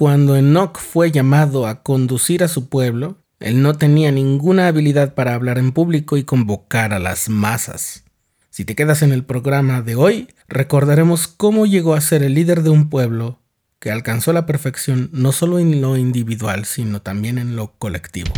cuando Enoch fue llamado a conducir a su pueblo, él no tenía ninguna habilidad para hablar en público y convocar a las masas. Si te quedas en el programa de hoy, recordaremos cómo llegó a ser el líder de un pueblo que alcanzó la perfección no solo en lo individual, sino también en lo colectivo.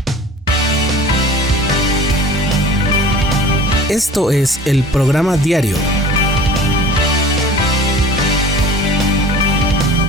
Esto es el programa diario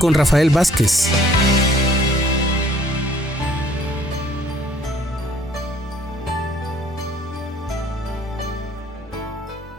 con Rafael Vázquez.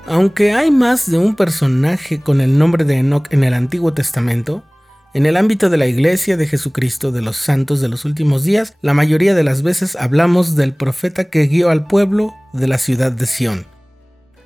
Aunque hay más de un personaje con el nombre de Enoch en el Antiguo Testamento, en el ámbito de la Iglesia de Jesucristo de los Santos de los últimos días, la mayoría de las veces hablamos del profeta que guió al pueblo de la ciudad de Sión.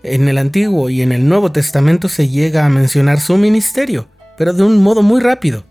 En el Antiguo y en el Nuevo Testamento se llega a mencionar su ministerio, pero de un modo muy rápido,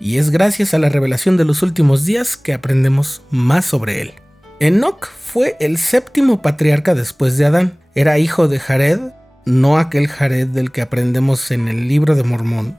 y es gracias a la revelación de los últimos días que aprendemos más sobre él. Enoch fue el séptimo patriarca después de Adán. Era hijo de Jared, no aquel Jared del que aprendemos en el libro de Mormón,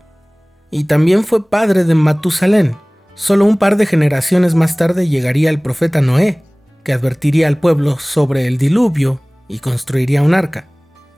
y también fue padre de Matusalén. Solo un par de generaciones más tarde llegaría el profeta Noé, que advertiría al pueblo sobre el diluvio y construiría un arca.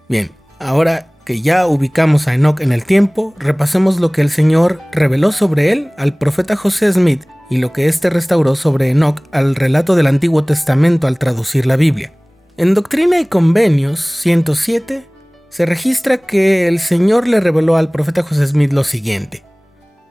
Bien, ahora que ya ubicamos a Enoch en el tiempo, repasemos lo que el Señor reveló sobre él al profeta José Smith y lo que éste restauró sobre Enoch al relato del Antiguo Testamento al traducir la Biblia. En Doctrina y Convenios 107 se registra que el Señor le reveló al profeta José Smith lo siguiente.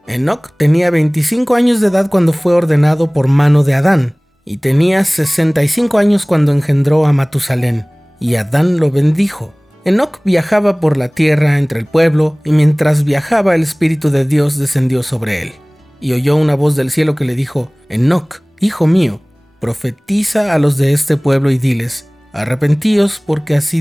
Enoch tenía 25 años de edad cuando fue ordenado por mano de Adán, y tenía 65 años cuando engendró a Matusalén, y Adán lo bendijo. Enoch viajaba por la tierra entre el pueblo, y mientras viajaba el Espíritu de Dios descendió sobre él, y oyó una voz del cielo que le dijo, Enoch, hijo mío, profetiza a los de este pueblo y diles, arrepentíos porque así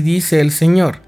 dice el Señor.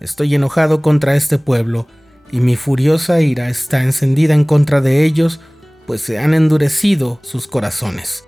Estoy enojado contra este pueblo, y mi furiosa ira está encendida en contra de ellos, pues se han endurecido sus corazones.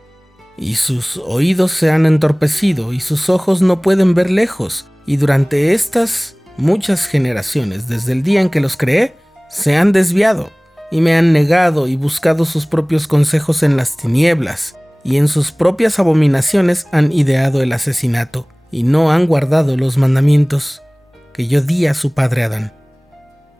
Y sus oídos se han entorpecido, y sus ojos no pueden ver lejos, y durante estas muchas generaciones, desde el día en que los creé, se han desviado, y me han negado y buscado sus propios consejos en las tinieblas, y en sus propias abominaciones han ideado el asesinato, y no han guardado los mandamientos que yo di a su padre Adán.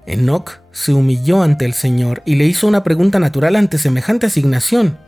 Enoch se humilló ante el Señor y le hizo una pregunta natural ante semejante asignación.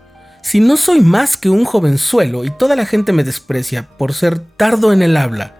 Si no soy más que un jovenzuelo y toda la gente me desprecia por ser tardo en el habla,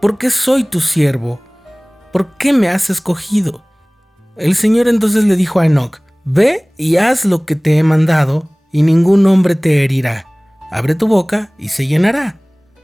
¿por qué soy tu siervo? ¿Por qué me has escogido? El Señor entonces le dijo a Enoch, Ve y haz lo que te he mandado, y ningún hombre te herirá. Abre tu boca y se llenará.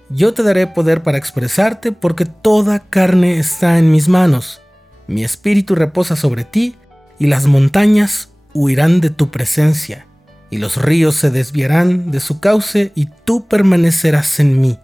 Yo te daré poder para expresarte porque toda carne está en mis manos. Mi espíritu reposa sobre ti y las montañas huirán de tu presencia y los ríos se desviarán de su cauce y tú permanecerás en mí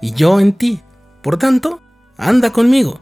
y yo en ti. Por tanto, anda conmigo.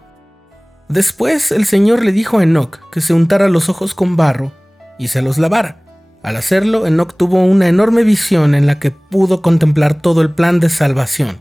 Después el Señor le dijo a Enoch que se untara los ojos con barro y se los lavara. Al hacerlo, Enoch tuvo una enorme visión en la que pudo contemplar todo el plan de salvación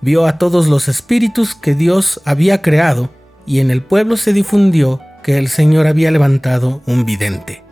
vio a todos los espíritus que Dios había creado y en el pueblo se difundió que el Señor había levantado un vidente.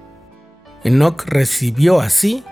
Enoch recibió así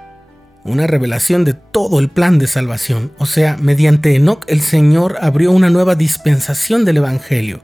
una revelación de todo el plan de salvación, o sea, mediante Enoch el Señor abrió una nueva dispensación del Evangelio.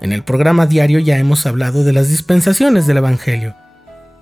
En el programa diario ya hemos hablado de las dispensaciones del Evangelio,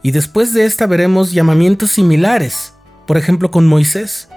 y después de esta veremos llamamientos similares, por ejemplo con Moisés,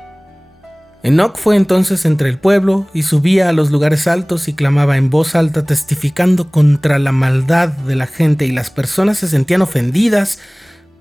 Enoch fue entonces entre el pueblo y subía a los lugares altos y clamaba en voz alta testificando contra la maldad de la gente y las personas se sentían ofendidas,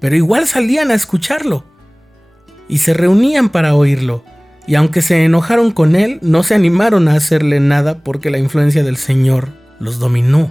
pero igual salían a escucharlo. Y se reunían para oírlo, y aunque se enojaron con él, no se animaron a hacerle nada porque la influencia del Señor los dominó.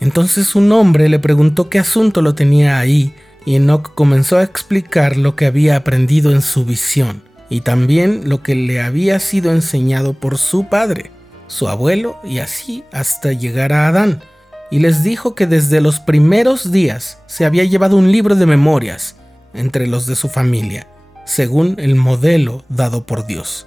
Entonces un hombre le preguntó qué asunto lo tenía ahí, y Enoch comenzó a explicar lo que había aprendido en su visión y también lo que le había sido enseñado por su padre, su abuelo y así hasta llegar a Adán. Y les dijo que desde los primeros días se había llevado un libro de memorias entre los de su familia, según el modelo dado por Dios.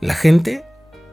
La gente,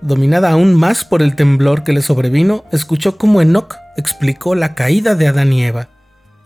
dominada aún más por el temblor que le sobrevino, escuchó cómo Enoch explicó la caída de Adán y Eva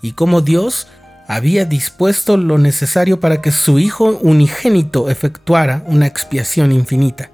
y cómo Dios había dispuesto lo necesario para que su hijo unigénito efectuara una expiación infinita.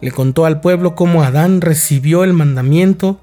Le contó al pueblo cómo Adán recibió el mandamiento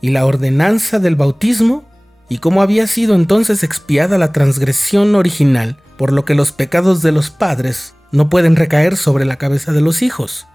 y la ordenanza del bautismo y cómo había sido entonces expiada la transgresión original, por lo que los pecados de los padres no pueden recaer sobre la cabeza de los hijos.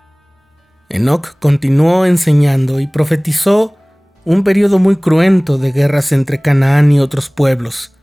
Enoch continuó enseñando y profetizó un periodo muy cruento de guerras entre Canaán y otros pueblos.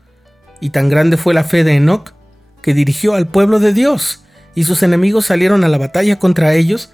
Y tan grande fue la fe de Enoch que dirigió al pueblo de Dios, y sus enemigos salieron a la batalla contra ellos,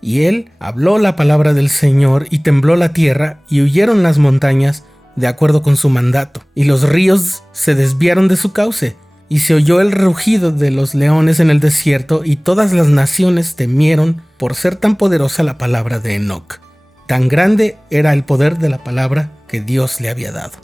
y él habló la palabra del Señor, y tembló la tierra, y huyeron las montañas, de acuerdo con su mandato, y los ríos se desviaron de su cauce, y se oyó el rugido de los leones en el desierto, y todas las naciones temieron por ser tan poderosa la palabra de Enoch. Tan grande era el poder de la palabra que Dios le había dado.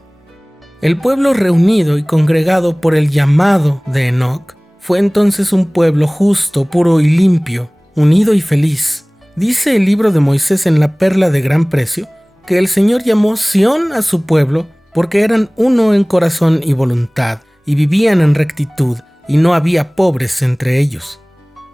El pueblo reunido y congregado por el llamado de Enoch fue entonces un pueblo justo, puro y limpio, unido y feliz. Dice el libro de Moisés en la perla de gran precio que el Señor llamó Sión a su pueblo porque eran uno en corazón y voluntad, y vivían en rectitud, y no había pobres entre ellos.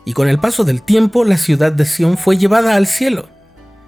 Y con el paso del tiempo la ciudad de Sión fue llevada al cielo.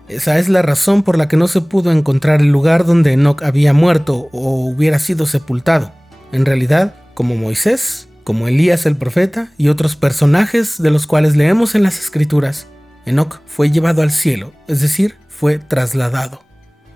Esa es la razón por la que no se pudo encontrar el lugar donde Enoch había muerto o hubiera sido sepultado. En realidad, como Moisés, como Elías el profeta y otros personajes de los cuales leemos en las escrituras, Enoch fue llevado al cielo, es decir, fue trasladado.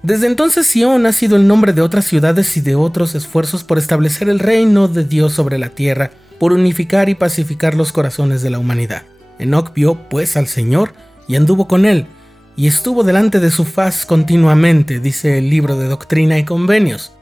Desde entonces Sion ha sido el nombre de otras ciudades y de otros esfuerzos por establecer el reino de Dios sobre la tierra, por unificar y pacificar los corazones de la humanidad. Enoch vio pues al Señor y anduvo con él, y estuvo delante de su faz continuamente, dice el libro de Doctrina y Convenios.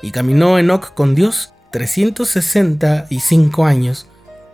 Y caminó Enoch con Dios 365 años,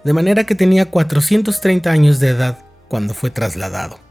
de manera que tenía 430 años de edad cuando fue trasladado.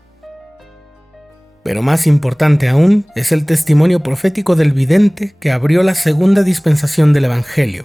Pero más importante aún es el testimonio profético del vidente que abrió la segunda dispensación del Evangelio.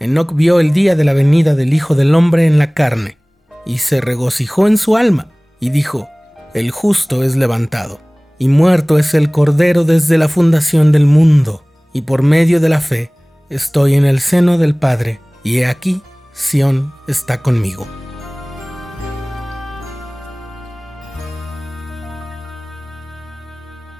Enoc vio el día de la venida del Hijo del Hombre en la carne, y se regocijó en su alma, y dijo, El justo es levantado, y muerto es el Cordero desde la fundación del mundo, y por medio de la fe estoy en el seno del Padre, y he aquí, Sión está conmigo.